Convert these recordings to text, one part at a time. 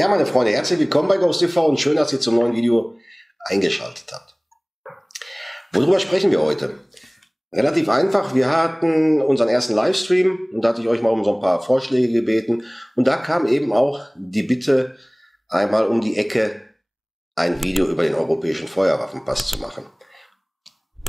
Ja, meine Freunde, herzlich willkommen bei Ghost TV und schön, dass ihr zum neuen Video eingeschaltet habt. Worüber sprechen wir heute? Relativ einfach, wir hatten unseren ersten Livestream und da hatte ich euch mal um so ein paar Vorschläge gebeten und da kam eben auch die Bitte, einmal um die Ecke ein Video über den europäischen Feuerwaffenpass zu machen.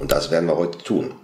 Und das werden wir heute tun.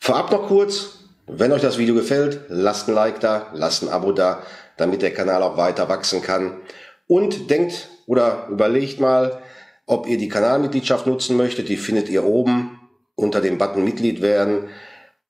Vorab noch kurz, wenn euch das Video gefällt, lasst ein Like da, lasst ein Abo da, damit der Kanal auch weiter wachsen kann. Und denkt oder überlegt mal, ob ihr die Kanalmitgliedschaft nutzen möchtet. Die findet ihr oben unter dem Button Mitglied werden,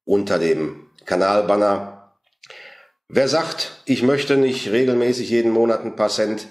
unter dem Kanalbanner. Wer sagt, ich möchte nicht regelmäßig jeden Monat ein paar Cent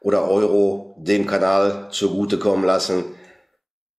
oder Euro dem Kanal zugutekommen lassen,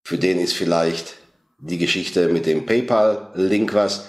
für den ist vielleicht die Geschichte mit dem PayPal-Link was.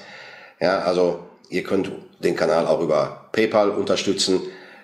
Ja, also ihr könnt den Kanal auch über PayPal unterstützen,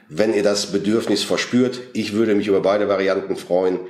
wenn ihr das Bedürfnis verspürt. Ich würde mich über beide Varianten freuen.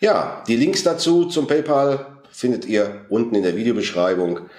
Ja, die Links dazu zum PayPal findet ihr unten in der Videobeschreibung.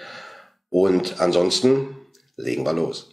Und ansonsten legen wir los.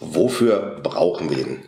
Wofür brauchen wir den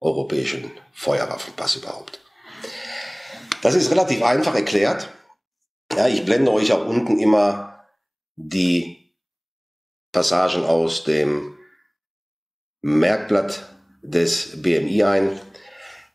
europäischen Feuerwaffenpass überhaupt? Das ist relativ einfach erklärt. Ja, ich blende euch auch unten immer die Passagen aus dem Merkblatt des BMI ein.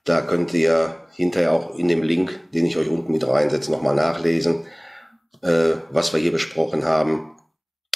Da könnt ihr hinterher auch in dem Link, den ich euch unten mit reinsetze, nochmal nachlesen, äh, was wir hier besprochen haben.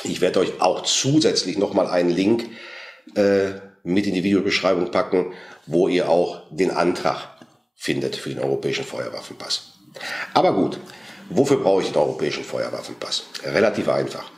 Ich werde euch auch zusätzlich nochmal einen Link äh, mit in die Videobeschreibung packen, wo ihr auch den Antrag findet für den europäischen Feuerwaffenpass. Aber gut, wofür brauche ich den europäischen Feuerwaffenpass? Relativ einfach.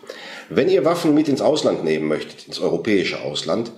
Wenn ihr Waffen mit ins Ausland nehmen möchtet, ins europäische Ausland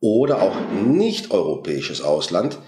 oder auch nicht europäisches Ausland,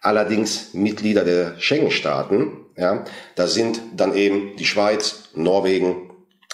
allerdings Mitglieder der Schengen-Staaten, ja, da sind dann eben die Schweiz, Norwegen,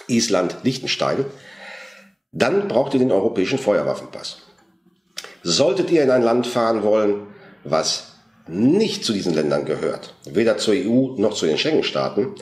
Island, Liechtenstein, dann braucht ihr den europäischen Feuerwaffenpass. Solltet ihr in ein Land fahren wollen, was nicht zu diesen Ländern gehört, weder zur EU noch zu den Schengen-Staaten,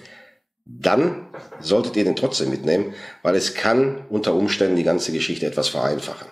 dann solltet ihr den trotzdem mitnehmen, weil es kann unter Umständen die ganze Geschichte etwas vereinfachen.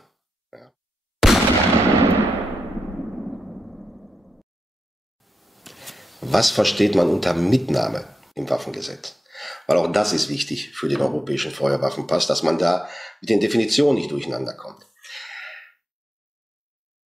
Was versteht man unter Mitnahme im Waffengesetz? Weil auch das ist wichtig für den europäischen Feuerwaffenpass, dass man da mit den Definitionen nicht durcheinander kommt.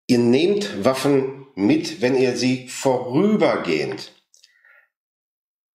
Ihr nehmt Waffen mit, wenn ihr sie vorübergehend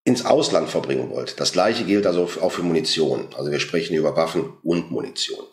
ins Ausland verbringen wollt. Das gleiche gilt also auch für Munition. Also wir sprechen über Waffen und Munition.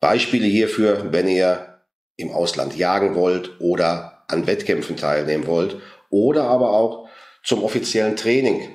Beispiele hierfür, wenn ihr im Ausland jagen wollt oder an Wettkämpfen teilnehmen wollt oder aber auch zum offiziellen Training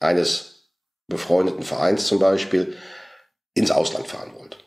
eines befreundeten Vereins zum Beispiel ins Ausland fahren wollt.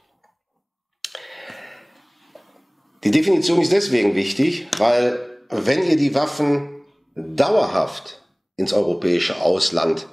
Die Definition ist deswegen wichtig, weil wenn ihr die Waffen dauerhaft ins europäische Ausland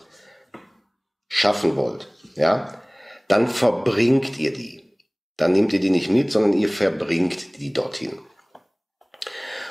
schaffen wollt, ja, dann verbringt ihr die. Dann nehmt ihr die nicht mit, sondern ihr verbringt die dorthin.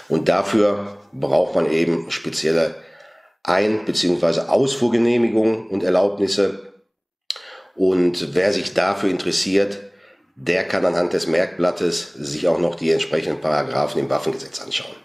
Und dafür braucht man eben spezielle Ein- bzw. Ausfuhrgenehmigungen und Erlaubnisse. Und wer sich dafür interessiert, der kann anhand des Merkblattes sich auch noch die entsprechenden Paragraphen im Waffengesetz anschauen.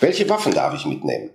Welche Waffen darf ich mitnehmen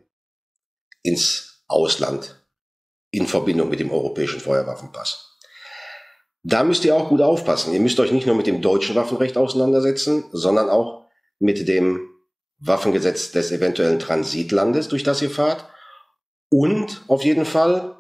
ins Ausland in Verbindung mit dem europäischen Feuerwaffenpass? Da müsst ihr auch gut aufpassen. Ihr müsst euch nicht nur mit dem deutschen Waffenrecht auseinandersetzen, sondern auch mit dem Waffengesetz des eventuellen Transitlandes, durch das ihr fahrt und auf jeden Fall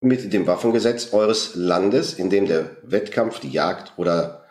mit dem Waffengesetz eures Landes, in dem der Wettkampf, die Jagd oder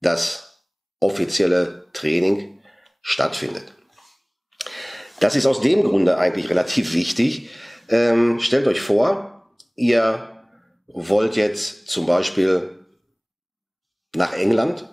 das offizielle Training stattfindet. Das ist aus dem Grunde eigentlich relativ wichtig. Ähm, stellt euch vor, ihr wollt jetzt zum Beispiel nach England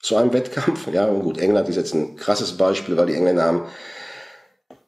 zu einem Wettkampf. Ja, und gut, England ist jetzt ein krasses Beispiel, weil die Engländer haben,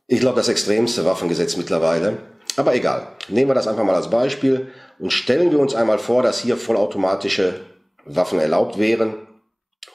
ich glaube, das extremste Waffengesetz mittlerweile. Aber egal, nehmen wir das einfach mal als Beispiel und stellen wir uns einmal vor, dass hier vollautomatische Waffen erlaubt wären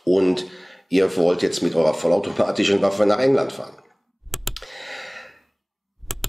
und ihr wollt jetzt mit eurer vollautomatischen Waffe nach England fahren.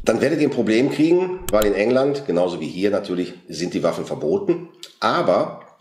Dann werdet ihr ein Problem kriegen, weil in England, genauso wie hier natürlich, sind die Waffen verboten. Aber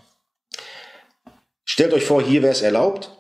stellt euch vor, hier wäre es erlaubt,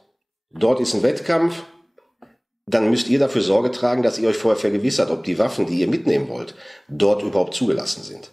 dort ist ein Wettkampf, dann müsst ihr dafür Sorge tragen, dass ihr euch vorher vergewissert, ob die Waffen, die ihr mitnehmen wollt, dort überhaupt zugelassen sind.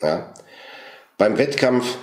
Ja? Beim Wettkampf,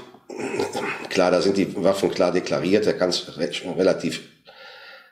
klar, da sind die Waffen klar deklariert, da kann es relativ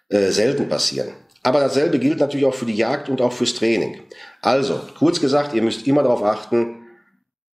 äh, selten passieren. Aber dasselbe gilt natürlich auch für die Jagd und auch fürs Training. Also, kurz gesagt, ihr müsst immer darauf achten,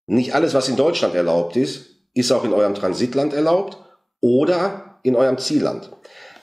nicht alles, was in Deutschland erlaubt ist, ist auch in eurem Transitland erlaubt oder in eurem Zielland.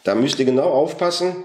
Da müsst ihr genau aufpassen,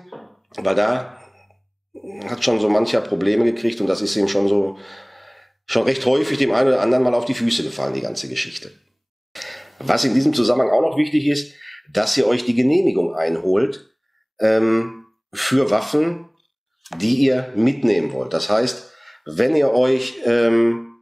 weil da hat schon so mancher Probleme gekriegt und das ist ihm schon so, schon recht häufig dem einen oder anderen mal auf die Füße gefallen, die ganze Geschichte. Was in diesem Zusammenhang auch noch wichtig ist, dass ihr euch die Genehmigung einholt, ähm, für Waffen, die ihr mitnehmen wollt. Das heißt, wenn ihr euch ähm,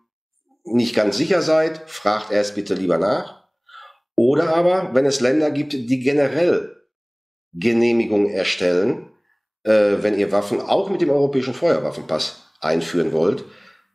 nicht ganz sicher seid, fragt erst bitte lieber nach. Oder aber, wenn es Länder gibt, die generell Genehmigungen erstellen, äh, wenn ihr Waffen auch mit dem europäischen Feuerwaffenpass einführen wollt,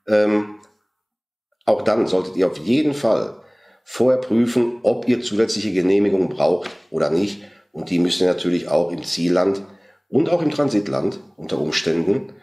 ähm, auch dann solltet ihr auf jeden Fall vorher prüfen, ob ihr zusätzliche Genehmigungen braucht oder nicht. Und die müsst ihr natürlich auch im Zielland und auch im Transitland unter Umständen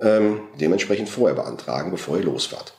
ähm, dementsprechend vorher beantragen, bevor ihr losfahrt.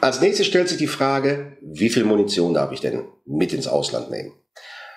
Als nächstes stellt sich die Frage, wie viel Munition darf ich denn mit ins Ausland nehmen?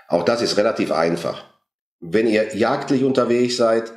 Auch das ist relativ einfach. Wenn ihr jagdlich unterwegs seid,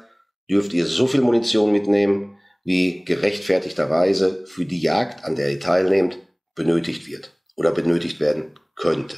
dürft ihr so viel Munition mitnehmen, wie gerechtfertigterweise für die Jagd, an der ihr teilnehmt, benötigt wird oder benötigt werden könnte.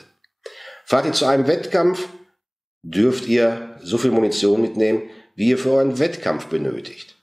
Fahrt ihr zu einem Wettkampf, dürft ihr so viel Munition mitnehmen, wie ihr für euren Wettkampf benötigt.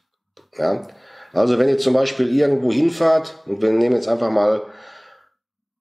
Ja? Also wenn ihr zum Beispiel irgendwo hinfahrt, und wir nehmen jetzt einfach mal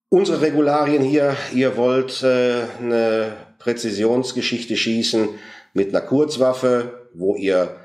unsere Regularien hier, ihr wollt äh, eine Präzisionsgeschichte schießen mit einer Kurzwaffe, wo ihr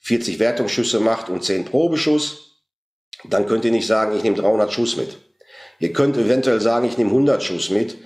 40 Wertungsschüsse macht und 10 Probeschuss, dann könnt ihr nicht sagen, ich nehme 300 Schuss mit. Ihr könnt eventuell sagen, ich nehme 100 Schuss mit,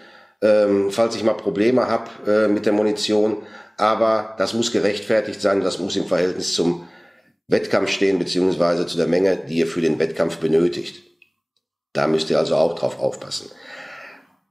ähm, falls ich mal Probleme habe äh, mit der Munition. Aber das muss gerechtfertigt sein, das muss im Verhältnis zum Wettkampf stehen, beziehungsweise zu der Menge, die ihr für den Wettkampf benötigt. Da müsst ihr also auch drauf aufpassen.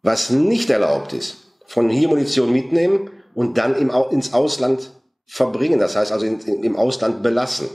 Was nicht erlaubt ist, von hier Munition mitnehmen und dann im, ins Ausland verbringen, das heißt also in, in, im Ausland belassen.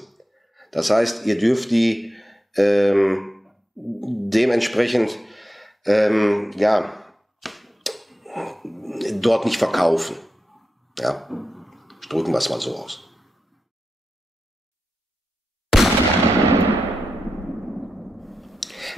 Das heißt, ihr dürft die ähm, dementsprechend ähm, ja, dort nicht verkaufen. Ja, drücken wir es mal so aus.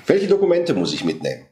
Welche Dokumente muss ich mitnehmen?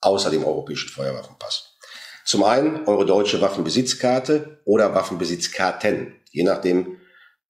Außer dem europäischen Feuerwaffenpass. Zum einen eure deutsche Waffenbesitzkarte oder Waffenbesitzkarten, je nachdem,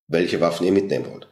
welche Waffen ihr mitnehmen wollt.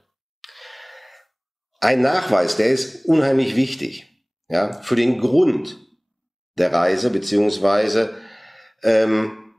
Ein Nachweis, der ist unheimlich wichtig, ja, für den Grund, der Reise beziehungsweise ähm,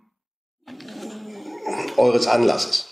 eures Anlasses.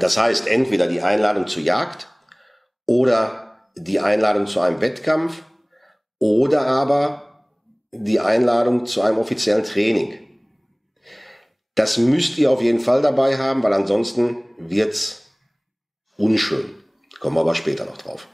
Das heißt entweder die Einladung zur Jagd oder die Einladung zu einem Wettkampf oder aber die Einladung zu einem offiziellen Training. Das müsst ihr auf jeden Fall dabei haben, weil ansonsten wird's unschön. Kommen wir aber später noch drauf.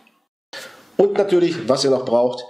Und natürlich, was ihr noch braucht,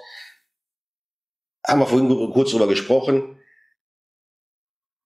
haben wir vorhin kurz drüber gesprochen,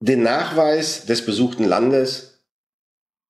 den Nachweis des besuchten Landes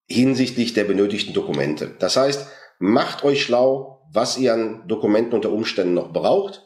hinsichtlich der benötigten Dokumente. Das heißt, macht euch schlau, was ihr an Dokumenten unter Umständen noch braucht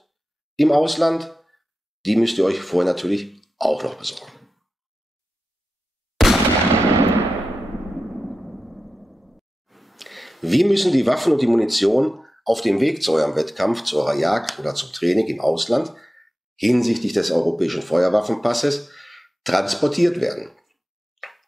im Ausland. Die müsst ihr euch vorher natürlich auch noch besorgen. Wie müssen die Waffen und die Munition auf dem Weg zu eurem Wettkampf, zu eurer Jagd oder zum Training im Ausland hinsichtlich des europäischen Feuerwaffenpasses transportiert werden.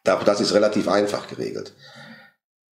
Das ist relativ einfach geregelt.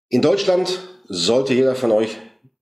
In Deutschland sollte jeder von euch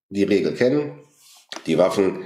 die Regel kennen. Die Waffen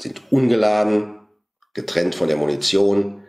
sind ungeladen, getrennt von der Munition,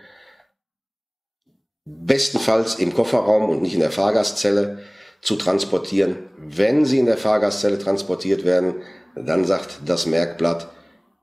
bestenfalls im Kofferraum und nicht in der Fahrgastzelle zu transportieren. Wenn sie in der Fahrgastzelle transportiert werden, dann sagt das Merkblatt,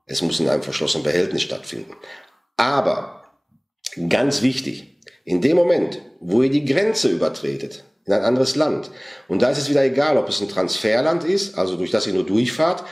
es muss in einem verschlossenen Behältnis stattfinden. Aber ganz wichtig, in dem Moment, wo ihr die Grenze übertretet, in ein anderes Land. Und da ist es wieder egal, ob es ein Transferland ist, also durch das ihr nur durchfahrt,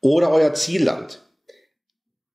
oder euer Zielland.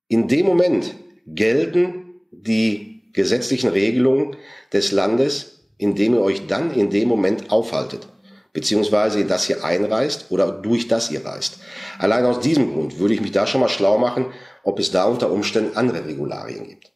In dem Moment gelten die gesetzlichen Regelungen des Landes, in dem ihr euch dann in dem Moment aufhaltet, beziehungsweise in das ihr einreist oder durch das ihr reist. Allein aus diesem Grund würde ich mich da schon mal schlau machen, ob es da unter Umständen andere Regularien gibt.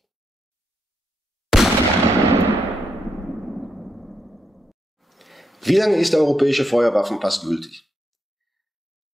Wie lange ist der europäische Feuerwaffenpass gültig?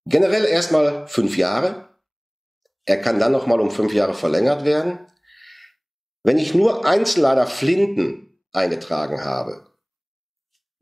Generell erstmal fünf Jahre. Er kann dann nochmal um fünf Jahre verlängert werden. Wenn ich nur Einzellader Flinten eingetragen habe,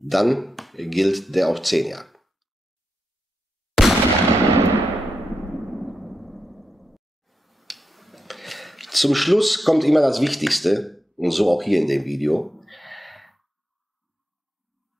dann gilt der auch zehn Jahre. Zum Schluss kommt immer das Wichtigste, und so auch hier in dem Video.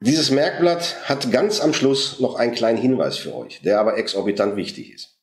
Dieses Merkblatt hat ganz am Schluss noch einen kleinen Hinweis für euch, der aber exorbitant wichtig ist.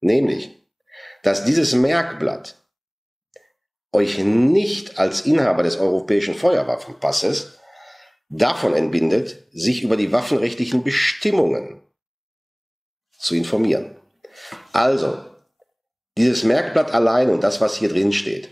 Nämlich, dass dieses Merkblatt euch nicht als Inhaber des europäischen Feuerwaffenpasses davon entbindet, sich über die waffenrechtlichen Bestimmungen zu informieren. Also, dieses Merkblatt allein und das, was hier drin steht,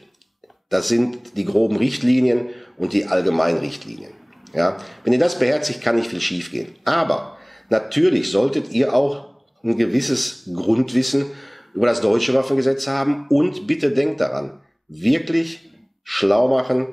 das sind die groben Richtlinien und die allgemeinen Richtlinien. Ja, wenn ihr das beherzigt, kann nicht viel schiefgehen. Aber natürlich solltet ihr auch ein gewisses Grundwissen über das deutsche Waffengesetz haben und bitte denkt daran, wirklich schlau machen,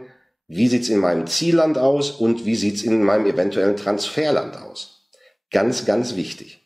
wie sieht's in meinem Zielland aus und wie sieht's in meinem eventuellen Transferland aus. Ganz, ganz wichtig.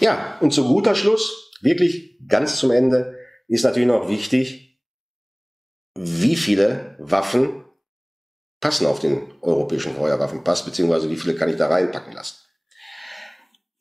Ja, und zu guter Schluss, wirklich ganz zum Ende, ist natürlich noch wichtig, wie viele Waffen passen auf den europäischen Feuerwaffenpass, beziehungsweise wie viele kann ich da reinpacken lassen.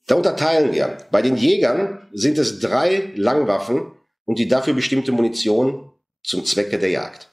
Da unterteilen wir. Bei den Jägern sind es drei Langwaffen und die dafür bestimmte Munition zum Zwecke der Jagd.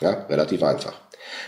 Ja, relativ einfach.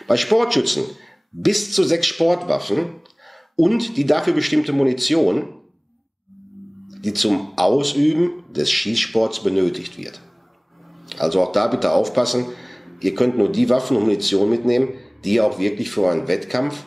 Bei Sportschützen bis zu sechs Sportwaffen und die dafür bestimmte Munition, die zum Ausüben des Schießsports benötigt wird. Also auch da bitte aufpassen. Ihr könnt nur die Waffen und Munition mitnehmen, die ihr auch wirklich für einen Wettkampf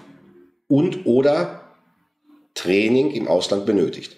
und oder Training im Ausland benötigt.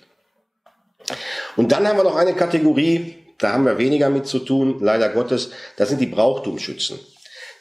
Und dann haben wir noch eine Kategorie, da haben wir weniger mit zu tun, leider Gottes, das sind die Brauchtumschützen.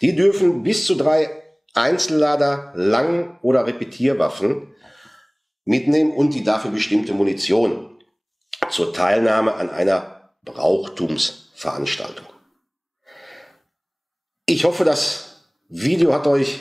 Die dürfen bis zu drei Einzellader Lang- oder Repetierwaffen mitnehmen und die dafür bestimmte Munition zur Teilnahme an einer Brauchtumsveranstaltung. Ich hoffe, das Video hat euch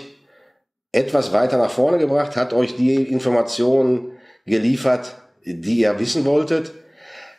etwas weiter nach vorne gebracht, hat euch die Informationen geliefert, die ihr wissen wolltet.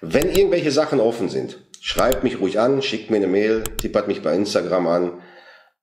Wenn irgendwelche Sachen offen sind, schreibt mich ruhig an, schickt mir eine Mail, tippert mich bei Instagram an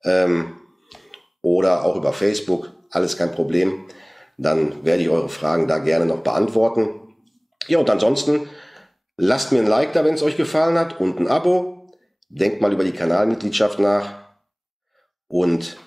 ähm, oder auch über Facebook, alles kein Problem. Dann werde ich eure Fragen da gerne noch beantworten. Ja, und ansonsten lasst mir ein Like da, wenn es euch gefallen hat und ein Abo. Denkt mal über die Kanalmitgliedschaft nach und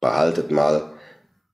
behaltet mal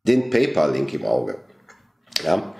den PayPal-Link im Auge. Ja.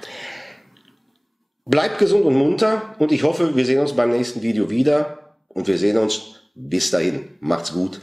Bleibt gesund und munter und ich hoffe, wir sehen uns beim nächsten Video wieder und wir sehen uns bis dahin. Macht's gut.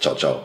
Ciao, ciao.